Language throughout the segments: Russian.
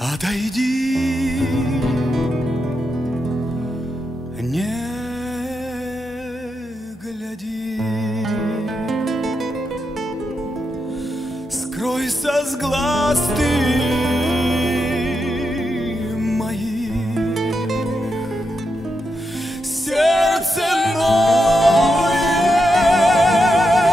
Отойди, не гляди, скройся с глаз ты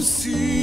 possível.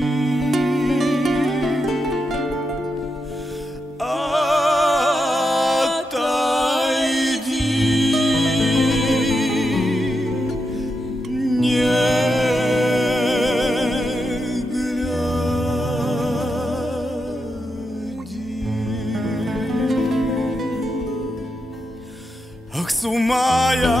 С ума я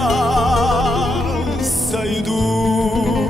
сойду,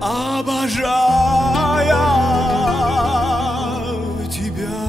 обожая тебя,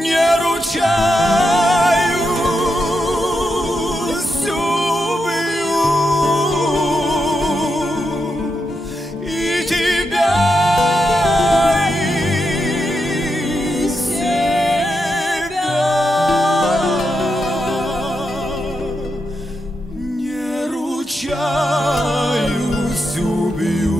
не ручаюсь,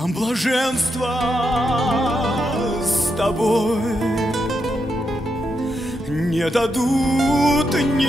Нам блаженство с тобой. Не дадут, не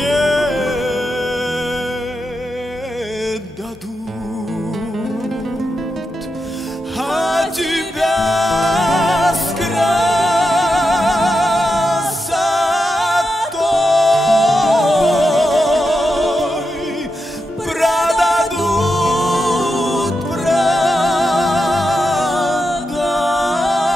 дадут.